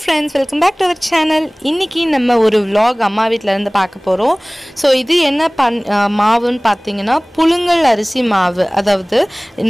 Friends welcome back to our channel இன்றைக்கி நம்ம ஒரு விலாக் அம்மா வீட்டிலேருந்து பார்க்க போகிறோம் ஸோ இது என்ன பண் மாவுன்னு பார்த்தீங்கன்னா புழுங்கல் அரிசி மாவு. அதாவது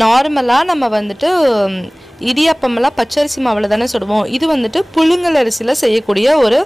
நார்மலாக நம்ம வந்துட்டு இடியாப்பமெல்லாம் பச்சரிசி மாவில் தானே சுடுவோம். இது வந்துட்டு புழுங்கல் அரிசியில் செய்யக்கூடிய ஒரு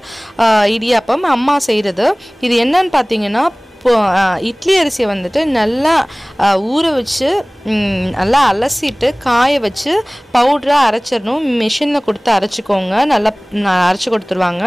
இடியாப்பம் அம்மா செய்கிறது இது என்னன்னு பார்த்தீங்கன்னா இப்போ இட்லி அரிசியை வந்துட்டு நல்லா ஊற வச்சு நல்லா அலசிட்டு காய வச்சு பவுடராக அரைச்சிடணும். மிஷினில் கொடுத்து அரைச்சிக்கோங்க. நல்லா அரைச்சி கொடுத்துருவாங்க.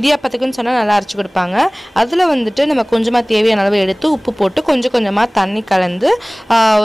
இடியாப்பத்துக்குன்னு சொன்னால் நல்லா அரைச்சி கொடுப்பாங்க. அதில் வந்துட்டு நம்ம கொஞ்சமாக தேவையான அளவு எடுத்து உப்பு போட்டு கொஞ்சம் கொஞ்சமாக தண்ணி கலந்து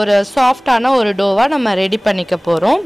ஒரு சாஃப்டான ஒரு டோவாக நம்ம ரெடி பண்ணிக்க போகிறோம்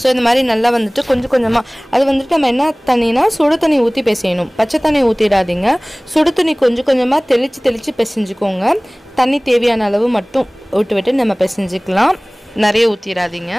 ஸோ இந்த மாதிரி நல்லா வந்துட்டு கொஞ்சம் கொஞ்சமாக அது வந்துட்டு நம்ம என்ன தண்ணினா சுடு தண்ணி ஊற்றி பிசையணும் பச்சை தண்ணி ஊற்றிடாதீங்க சுடு தண்ணி கொஞ்சம் கொஞ்சமாக தெளித்து தெளித்து பிசைஞ்சுக்கோங்க. தண்ணி தேவையான அளவு மட்டும் விட்டு விட்டு நம்ம பிசைஞ்சுக்கலாம். நிறைய ஊற்றிடாதீங்க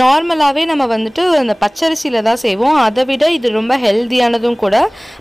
நார்மலாகவே நம்ம வந்துட்டு அந்த பச்சரிசியில் தான் செய்வோம். அதை விட இது ரொம்ப ஹெல்தியானதும் கூட.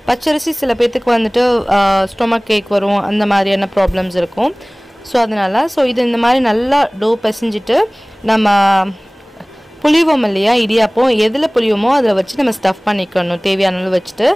பச்சரிசி சில பேர்த்துக்கு வந்துட்டு ஸ்டொமக் கேக் வரும். அந்த மாதிரியான ப்ராப்ளம்ஸ் இருக்கும். ஸோ அதனால் ஸோ இது இந்த மாதிரி நல்லா டோ பிசைஞ்சிட்டு நம்ம புளிவோம் இல்லையா? இடியாப்பம். எதில் புளிவோமோ அதில் வச்சு நம்ம ஸ்டஃப் பண்ணிக்கணும். தேவையான அளவு வச்சுட்டு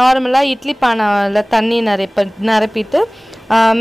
நார்மலாக இட்லி பானையில் தண்ணி நிரப்ப நிரப்பிட்டு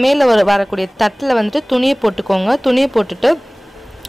மேலே வர வரக்கூடிய தட்டில் வந்துட்டு துணியை போட்டுக்கோங்க. துணியை போட்டுட்டு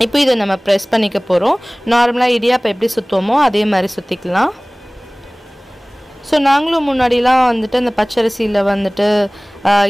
இப்போ இதை நம்ம ப்ரெஸ் பண்ணிக்க போகிறோம் நார்மலாக இடியாப்பம் எப்படி சுற்றுவோமோ அதே மாதிரி சுற்றிக்கலாம் ஸோ நாங்களும் முன்னாடிலாம் வந்துட்டு அந்த பச்சரிசியில் வந்துட்டு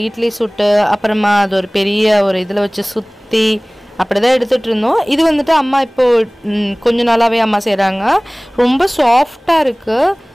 இட்லி சுட்டு அப்புறமா அது ஒரு பெரிய ஒரு இதில் வச்சு சுற்றி அப்படி தான் எடுத்துகிட்டு இருந்தோம் இது வந்துட்டு அம்மா இப்போ கொஞ்ச நாளாகவே அம்மா செய்கிறாங்க ரொம்ப சாஃப்டாக இருக்குது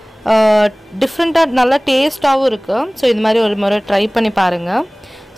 டிஃப்ரெண்ட்டாக நல்லா டேஸ்ட்டாகவும் இருக்குது ஸோ இது மாதிரி ஒரு முறை ட்ரை பண்ணி பாருங்கள்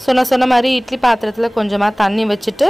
ஸோ நான் சொன்ன மாதிரி இட்லி பாத்திரத்தில் கொஞ்சமாக தண்ணி வச்சுட்டு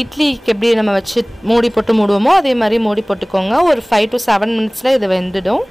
இட்லிக்கு எப்படி நம்ம வச்சு மூடி போட்டு மூடுவோமோ அதே மாதிரி மூடி போட்டுக்கோங்க. ஒரு ஃபைவ் டு செவன் மினிட்ஸில் இது வெந்துடும்.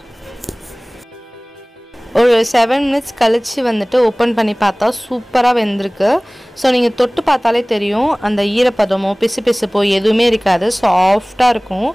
ஒரு செவன் மினிட்ஸ் கழித்து வந்துட்டு ஓப்பன் பண்ணி பார்த்தா சூப்பராக வெந்திருக்கு. ஸோ நீங்கள் தொட்டு பார்த்தாலே தெரியும் அந்த ஈரப்பதமோ பிசு பிசுப்போ எதுவுமே இருக்காது. சாஃப்டாக இருக்கும்.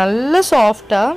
நல்ல சாஃப்டாக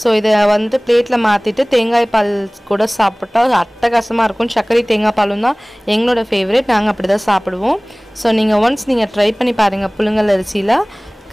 ஸோ இதை வந்து பிளேட்டில் மாற்றிட்டு தேங்காய் பால் கூட சாப்பிட்டா அட்டகாசமாக இருக்கும். சர்க்கரை தேங்காய் பாலும் தான் எங்களோட ஃபேவரேட் நாங்கள் அப்படி தான் சாப்பிடுவோம். ஸோ நீங்கள் ஒன்ஸ் நீங்கள் ட்ரை பண்ணி பாருங்கள் புழுங்கல் அரிசியில்.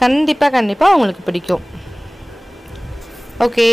கண்டிப்பாக கண்டிப்பாக உங்களுக்கு பிடிக்கும். ஓகே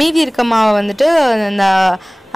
மீதி இருக்க மாவை வந்துட்டு இந்த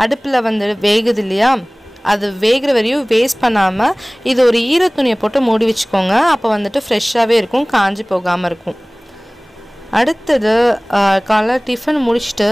அடுப்பில் வந்து வேகுது இல்லையா? அது வேகிற வரையும் வேஸ்ட் பண்ணாமல் இது ஒரு ஈரத்துணியை போட்டு மூடி வச்சுக்கோங்க. அப்போ வந்துட்டு ஃப்ரெஷ்ஷாகவே இருக்கும் காஞ்சி போகாமல் இருக்கும். அடுத்தது காலைல டிஃபன் முடிச்சுட்டு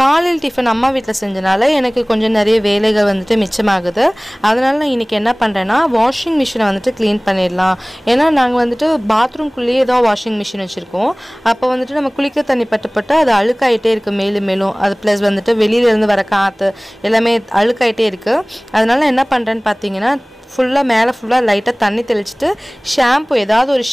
காலையில் டிஃபன் அம்மா வீட்டில் செஞ்சனால எனக்கு கொஞ்சம் நிறைய வேலைகள் வந்துட்டு மிச்சமாகுது. அதனால நான் இன்றைக்கி என்ன பண்ணுறேன்னா வாஷிங் மிஷினை வந்துட்டு க்ளீன் பண்ணிடலாம். ஏன்னா நாங்கள் வந்துட்டு பாத்ரூம்குள்ளேயே தான் வாஷிங் மிஷின் வச்சுருக்கோம். அப்போ வந்துட்டு நம்ம குளிக்க தண்ணி பட்டுப்பட்டு அது அழுக்காயிட்டே இருக்குது மேலும் மேலும். அது ப்ளஸ் வந்துட்டு வெளியிலேருந்து வர காற்று எல்லாமே அழுக்காயிட்டே இருக்குது அதனால என்ன பண்ணுறேன்னு பார்த்தீங்கன்னா ஃபுல்லாக மேலே ஃபுல்லாக லைட்டாக தண்ணி தெளிச்சுட்டு ஷாம்பு ஏதாவது ஒரு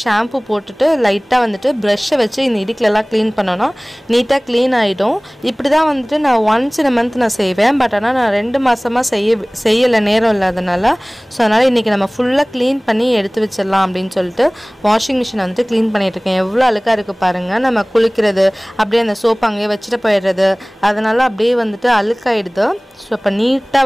ஷாம்பு போட்டுட்டு லைட்டாக வந்துட்டு ப்ரெஷ்ஷை வச்சு இந்த இடுக்கிலலாம் க்ளீன் பண்ணோன்னா நீட்டாக க்ளீன் ஆகிடும் இப்படி தான் வந்துட்டு நான் ஒன்ஸ் இன் மந்த் நான் செய்வேன். பட் ஆனால் நான் ரெண்டு மாதமாக செய்ய செய்யலை. நேரம் இல்லாதனால. ஸோ அதனால் இன்றைக்கி நம்ம ஃபுல்லாக க்ளீன் பண்ணி எடுத்து வச்சிடலாம் அப்படின்னு சொல்லிட்டு வாஷிங் மிஷினை வந்துட்டு க்ளீன் பண்ணிகிட்ருக்கேன் எவ்வளோ அழுக்காக இருக்குது பாருங்கள் நம்ம குளிக்கிறது அப்படியே அந்த சோப்பு அங்கேயே வச்சுட்டு போயிடுறது. அதனால் அப்படியே வந்துட்டு அழுக்காயிடுது. ஸோ இப்போ நீட்டாக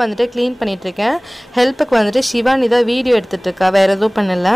வந்துட்டு க்ளீன் பண்ணிகிட்ருக்கேன் ஹெல்ப்புக்கு வந்துட்டு சிவா தான் வீடியோ எடுத்துகிட்டு இருக்கா வேறு எதுவும் பண்ணலை.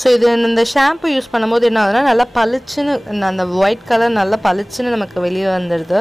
ஸோ இது இந்த ஷாம்பு யூஸ் பண்ணும்போது என்ன ஆகுதுன்னா நல்லா பளிச்சுன்னு அந்த ஒயிட் கலர் நல்லா பளிச்சுன்னு நமக்கு வெளியே வந்துடுது.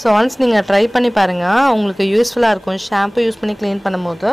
ஸோ ஒன்ஸ் நீங்கள் ட்ரை பண்ணி பாருங்கள் உங்களுக்கு யூஸ்ஃபுல்லாக இருக்கும். ஷாம்பு யூஸ் பண்ணி க்ளீன் பண்ணும்போது.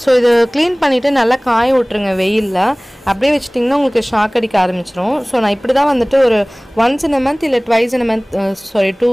ஸோ இது க்ளீன் பண்ணிவிட்டு நல்லா காய விட்ருங்க வெயிலில். அப்படியே வச்சுட்டிங்கன்னா உங்களுக்கு ஷாக் அடிக்க ஆரம்பிச்சிரும். ஸோ நான் இப்படி தான் வந்துட்டு ஒரு ஒன்ஸ் இன் அ மந்த் இல்லை twice in a month sorry two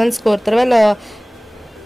மந்த்ஸ்க்கு ஒரு தடவை இல்லை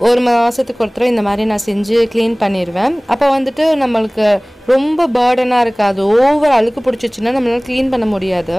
ஒரு மாதத்துக்கு ஒரு தடவை இந்த மாதிரி நான் செஞ்சு க்ளீன் பண்ணிடுவேன் அப்போ வந்துட்டு நம்மளுக்கு ரொம்ப பேர்டனாக இருக்காது ஓவர் அழுக்கு பிடிச்சிச்சின்னா நம்மளால் க்ளீன் பண்ண முடியாது.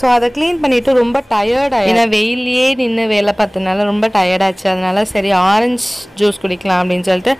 ஸோ அதை க்ளீன் பண்ணிவிட்டு ரொம்ப டயர்டாக ஏன்னா வெயிலையே நின்று வேலை பார்த்ததுனால ரொம்ப டயர்டாச்சு அதனால சரி ஆரஞ்சு ஜூஸ் குடிக்கலாம் அப்படின்னு சொல்லிட்டு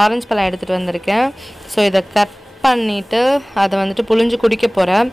ஆரஞ்சு பழம் எடுத்துகிட்டு வந்திருக்கேன். ஸோ இதை கட் பண்ணிவிட்டு அதை வந்துட்டு புழிஞ்சு குடிக்க போகிறேன்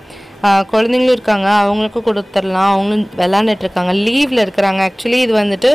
குழந்தைங்களும் இருக்காங்க அவங்களுக்கும் கொடுத்துடலாம் அவங்களும் விளாண்டுட்டு இருக்காங்க லீவில் இருக்கிறாங்க. ஆக்சுவலி இது வந்துட்டு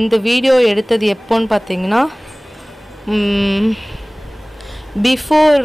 இந்த வீடியோ எடுத்தது எப்போன்னு பார்த்தீங்கன்னா பிஃபோர்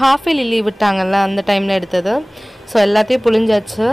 ஹாஃப் இயர்லி லீவ் விட்டாங்கல்ல அந்த டைமில் எடுத்தது. ஸோ எல்லாத்தையும் புழிஞ்சாச்சு.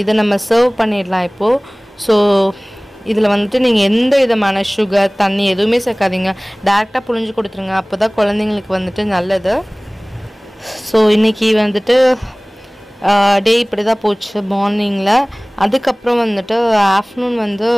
இதை நம்ம சர்வ் பண்ணிடலாம் இப்போது ஸோ இதில் வந்துட்டு நீங்கள் எந்த விதமான சுகர் தண்ணி எதுவுமே சேர்க்காதீங்க. டேரெக்டாக புழிஞ்சு கொடுத்துருங்க. அப்போ தான் குழந்தைங்களுக்கு வந்துட்டு நல்லது. ஸோ இன்றைக்கி வந்துட்டு டே இப்படி தான் போச்சு மார்னிங்கில் அதுக்கப்புறம் வந்துட்டு ஆஃப்டர்நூன் வந்து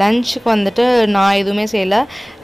லஞ்சுக்கு வந்துட்டு நான் எதுவுமே செய்யலை.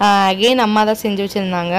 அகெயின் அம்மா தான் செஞ்சு வச்சுருந்தாங்க.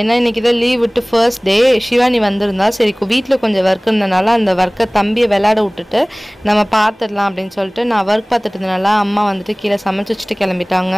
ஏன்னா இன்றைக்கி தான் லீவ் விட்டு ஃபர்ஸ்ட் டே சிவானி வந்திருந்தா சரி வீட்டில் கொஞ்சம் ஒர்க் இருந்தனால அந்த ஒர்க்கை தம்பியை விளையாட விட்டுட்டு நம்ம பார்த்துடலாம் அப்படின்னு சொல்லிட்டு நான் ஒர்க் பார்த்துட்டு இருந்தனால அம்மா வந்துட்டு கீழே சமைச்சு வச்சுட்டு கிளம்பிட்டாங்க.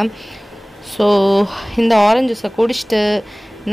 ஸோ இந்த ஆரஞ்சு ஜூஸை குடிச்சிட்டு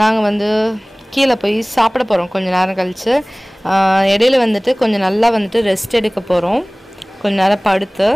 நாங்கள் வந்து கீழே போய் சாப்பிட போகிறோம் கொஞ்சம் நேரம் கழித்து இடையில வந்துட்டு கொஞ்சம் நல்லா வந்துட்டு ரெஸ்ட் எடுக்க போகிறோம் கொஞ்ச நேரம் படுத்து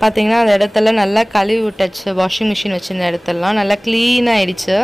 பார்த்தீங்கன்னா அந்த இடத்துல நல்லா கழுவி விட்டாச்சு வாஷிங் மிஷின் வச்சுருந்த இடத்தெல்லாம். நல்லா க்ளீன் ஆகிடுச்சு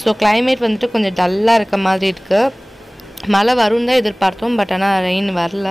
ஸோ கிளைமேட் வந்துட்டு கொஞ்சம் டல்லாக இருக்க மாதிரி இருக்குது மழை வரும் தான் எதிர்பார்த்தோம் பட் ஆனால் ரெயின் வரல.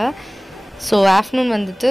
ஸோ ஆஃப்டர்நூன் வந்துட்டு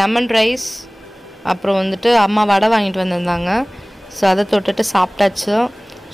லெமன் ரைஸ் அப்புறம் வந்துட்டு அம்மா வடை வாங்கிட்டு வந்திருந்தாங்க. ஸோ அதை தொட்டுட்டு சாப்பிட்டாச்சு.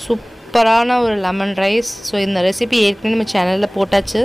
சூப் சூப்பரான ஒரு லெமன் ரைஸ் ஸோ இந்த ரெசிபி ஏற்கனவே நம்ம சேனலில் போட்டாச்சு.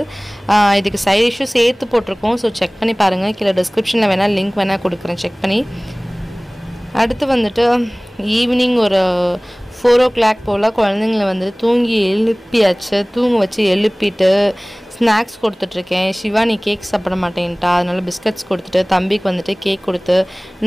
இதுக்கு சைட் டிஷ்ஷும் சேர்த்து போட்டிருக்கோம். ஸோ செக் பண்ணி பாருங்கள் கீழே டிஸ்கிரிப்ஷனில் வேணால் லிங்க் வேணால் கொடுக்குறேன். செக் பண்ணி. அடுத்து வந்துட்டு ஈவினிங் ஒரு ஃபோர் ஓ கிளாக் போல் குழந்தைங்கள வந்து தூங்கி எழுப்பியாச்சு. தூங்க வச்சு எழுப்பிட்டு ஸ்நாக்ஸ் கொடுத்துட்ருக்கேன். சிவானி கேக் சாப்பிட மாட்டேன்ட்டா. அதனால பிஸ்கட்ஸ் கொடுத்துட்டு தம்பிக்கு வந்துட்டு கேக் கொடுத்து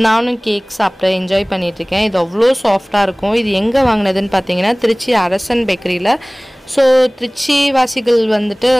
நானும் கேக் சாப்பிட்டு என்ஜாய் பண்ணிகிட்ருக்கேன் இது அவ்வளோ சாஃப்டாக இருக்கும். இது எங்கே வாங்கினதுன்னு பார்த்தீங்கன்னா திருச்சி அரசன் பேக்கரியில் ஸோ திருச்சி வாசிகள் வந்துட்டு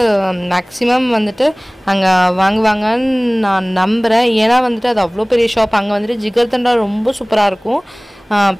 மேக்ஸிமம் வந்துட்டு அங்கே வாங்குவாங்கன்னு நான் நம்புகிறேன் ஏன்னா வந்துட்டு அது அவ்வளோ பெரிய ஷாப் அங்கே வந்துட்டு ஜிகர்தண்டா ரொம்ப சூப்பராக இருக்கும்.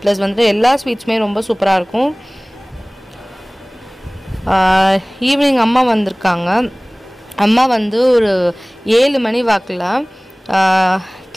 ப்ளஸ் வந்துட்டு எல்லா ஸ்வீட்ஸுமே ரொம்ப சூப்பராக இருக்கும். ஈவினிங் அம்மா வந்திருக்காங்க. அம்மா வந்து ஒரு ஏழு மணி வாக்கில்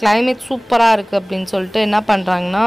கிளைமேட் சூப்பராக இருக்குது அப்படின்னு சொல்லிட்டு என்ன பண்ணுறாங்கன்னா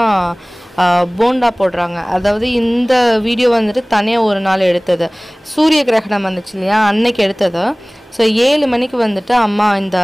போண்டா போடுறாங்க. அதாவது இந்த வீடியோ வந்துட்டு தனியாக ஒரு நாள் எடுத்தது. சூரிய கிரகணம் வந்துச்சு இல்லையா? அன்னைக்கு எடுத்தது. ஸோ ஏழு மணிக்கு வந்துட்டு அம்மா இந்த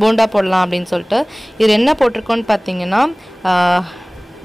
போண்டா போடலாம் அப்படின்னு சொல்லிட்டு இது என்ன போட்டிருக்கோன்னு பார்த்தீங்கன்னா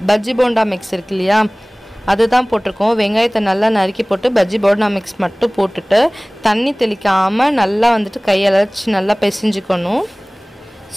பஜ்ஜி போண்டா மிக்ஸ் இருக்கு இல்லையா? அதுதான் போட்டிருக்கோம். வெங்காயத்தை நல்லா நறுக்கி போட்டு பஜ்ஜி போண்டா மிக்ஸ் மட்டும் போட்டுட்டு தண்ணி தெளிக்காமல் நல்லா வந்துட்டு கையலச்சு நல்லா பிசைஞ்சுக்கணும்.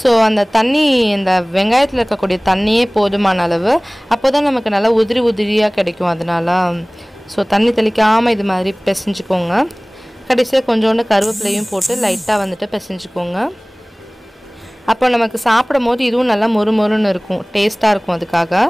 ஸோ அந்த தண்ணி இந்த வெங்காயத்தில் இருக்கக்கூடிய தண்ணியே போதுமான அளவு. அப்போ தான் நமக்கு நல்லா உதிரி உதிரியாக கிடைக்கும் அதனால. ஸோ தண்ணி தெளிக்காமல் இது மாதிரி பிசைஞ்சுக்கோங்க. கடைசியாக கொஞ்சோண்டு கருவேப்பிலையும் போட்டு லைட்டாக வந்துட்டு பிசைஞ்சுக்கோங்க. அப்போ நமக்கு சாப்பிடும் போது இதுவும் நல்லா மொறு மொறுன்னு இருக்கும் டேஸ்ட்டாக இருக்கும் அதுக்காக.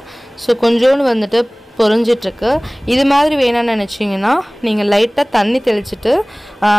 ஸோ கொஞ்சோண்டு வந்துட்டு பொறிஞ்சிட்ருக்கு. இது மாதிரி வேணும்னு நினச்சிங்கன்னா நீங்கள் லைட்டாக தண்ணி தெளிச்சிட்டு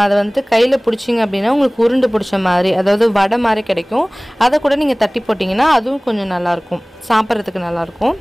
அதை வந்துட்டு கையில் பிடிச்சிங்க அப்படின்னா உங்களுக்கு உருண்டு பிடிச்ச மாதிரி அதாவது வடை மாதிரி கிடைக்கும். அதை கூட நீங்கள் தட்டி போட்டிங்கன்னா அதுவும் கொஞ்சம் நல்லாயிருக்கும் சாப்பிட்றதுக்கு நல்லாயிருக்கும்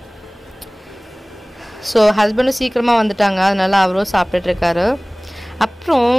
ஸோ ஹஸ்பண்டும் சீக்கிரமாக வந்துட்டாங்க. அதனால அவரும் சாப்பிட்டுட்ருக்காரு அப்புறம்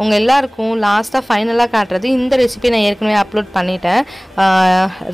உங்கள் எல்லாருக்கும் லாஸ்ட்டாக ஃபைனலாக காட்டுறது இந்த ரெசிபி நான் ஏற்கனவே அப்லோட் பண்ணிட்டேன்.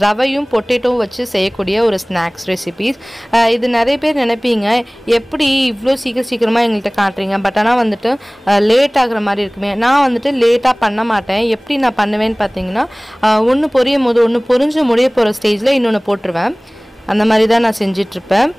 ரவையும் பொட்டேட்டோவும் வச்சு செய்யக்கூடிய ஒரு ஸ்நாக்ஸ் ரெசிபிஸ் இது நிறைய பேர் நினைப்பீங்க எப்படி இவ்வளோ சீக்கிரம் சீக்கிரமாக எங்கள்கிட்ட காட்டுறீங்க? பட் ஆனால் வந்துட்டு லேட் ஆகிற மாதிரி இருக்குமே. நான் வந்துட்டு லேட்டாக பண்ண மாட்டேன். எப்படி நான் பண்ணுவேன்னு பார்த்தீங்கன்னா ஒன்று பொரியும் போது ஒன்று பொரிஞ்சு முடிய போகிற ஸ்டேஜில் இன்னொன்று போட்டுருவேன். அந்த மாதிரி தான் நான் செஞ்சிட்ருப்பேன்.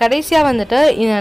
கடைசியாக வந்துட்டு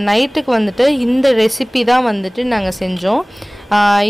நைட்டுக்கு வந்துட்டு இந்த ரெசிபி தான் வந்துட்டு நாங்கள் செஞ்சோம்.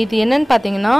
இது என்னன்னு பார்த்தீங்கன்னா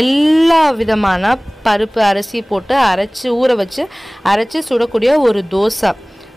எல்லா விதமான பருப்பு அரிசி போட்டு அரைச்சி ஊற வச்சு அரைச்சி சுடக்கூடிய ஒரு தோசை.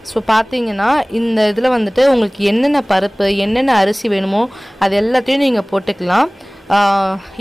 ஸோ பார்த்தீங்கன்னா இந்த இதில் வந்துட்டு உங்களுக்கு என்னென்ன பருப்பு என்னென்ன அரிசி வேணுமோ அது எல்லாத்தையும் நீங்கள் போட்டுக்கலாம்.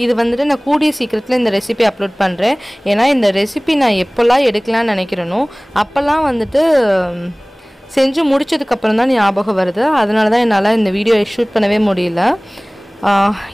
இது வந்துட்டு நான் கூடிய சீக்கிரத்தில் இந்த ரெசிபி அப்லோட் பண்ணுறேன் ஏன்னா இந்த ரெசிபி நான் எப்போல்லாம் எடுக்கலாம்னு நினைக்கிறேனோ அப்போல்லாம் வந்துட்டு செஞ்சு முடிச்சதுக்கப்புறம் தான் ஞாபகம் வருது. அதனால தான் என்னால் இந்த வீடியோ ஷூட் பண்ணவே முடியல.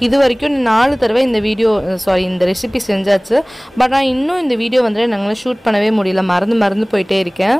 இது வரைக்கும் நாலு தடவை இந்த வீடியோ சாரி இந்த ரெசிபி செஞ்சாச்சு. பட் நான் இன்னும் இந்த வீடியோ வந்துட்டு நாங்கள் ஷூட் பண்ணவே முடியல. மறந்து மறந்து போயிட்டே இருக்கேன்.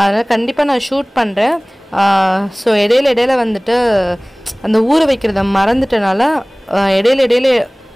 அதனால் கண்டிப்பாக நான் ஷூட் பண்ணுறேன் ஸோ இடையில இடையில வந்துட்டு அந்த ஊற வைக்கிறத மறந்துட்டனால இடையில இடையில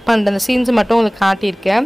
பண்ணுற அந்த சீன்ஸ் மட்டும் உங்களுக்கு காட்டியிருக்கேன்.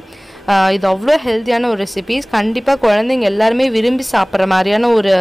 இது அவ்வளோ ஹெல்த்தியான ஒரு ரெசிபிஸ் கண்டிப்பாக குழந்தைங்க எல்லாருமே விரும்பி சாப்பிட்ற மாதிரியான ஒரு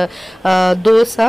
தோசை.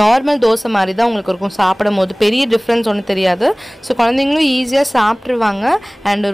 நார்மல் தோசை மாதிரி தான் உங்களுக்கு இருக்கும். சாப்பிடும் போது பெரிய டிஃப்ரென்ஸ் ஒன்றும் தெரியாது. ஸோ குழந்தைங்களும் ஈஸியாக சாப்பிட்ருவாங்க அண்ட்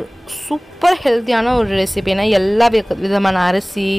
சூப்பர் ஹெல்த்தியான ஒரு ரெசிபி ஏன்னா எல்லா விதமான அரிசி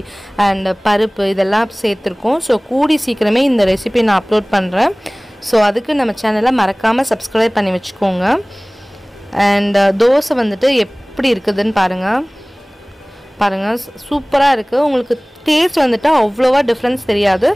அண்ட் பருப்பு இதெல்லாம் சேர்த்துருக்கோம். ஸோ கூடி சீக்கிரமே இந்த ரெசிபி நான் அப்லோட் பண்ணுறேன் ஸோ அதுக்கு நம்ம சேனலை மறக்காமல் சப்ஸ்கிரைப் பண்ணி வச்சுக்கோங்க. அண்ட் தோசை வந்துட்டு எப்படி இருக்குதுன்னு பாருங்கள் பாருங்கள் சூப்பராக இருக்குது உங்களுக்கு டேஸ்ட் வந்துட்டு அவ்வளோவா டிஃப்ரென்ஸ் தெரியாது.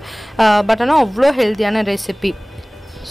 பட் ஆனால் அவ்வளோ ஹெல்த்தியான ரெசிபி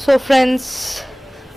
ஸோ ஃப்ரெண்ட்ஸ்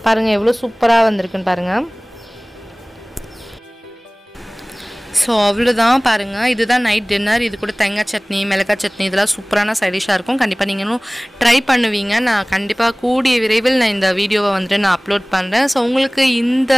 பாருங்கள் எவ்வளோ சூப்பராக வந்திருக்குன்னு பாருங்கள் ஸோ அவ்வளோதான் பாருங்கள் இதுதான் நைட் டின்னர் இது கூட தேங்காய் சட்னி மிளகாய் சட்னி இதெல்லாம் சூப்பரான சைடிஷாக இருக்கும். கண்டிப்பாக நீங்களும் ட்ரை பண்ணுவீங்க. நான் கண்டிப்பாக கூடிய விரைவில் நான் இந்த வீடியோவை வந்துட்டு நான் அப்லோட் பண்ணுறேன் ஸோ உங்களுக்கு இந்த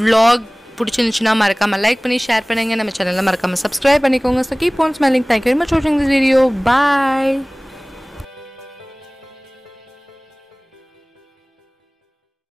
விலாக் பிடிச்சிருந்துச்சுன்னா மறக்காமல் லைக் பண்ணி ஷேர் பண்ணுங்கள் நம்ம சேனலில் மறக்காமல் சப்ஸ்கிரைப் பண்ணிக்கோங்க. So keep on smelling thank you very much வாட்சிங் திஸ் வீடியோ பாய்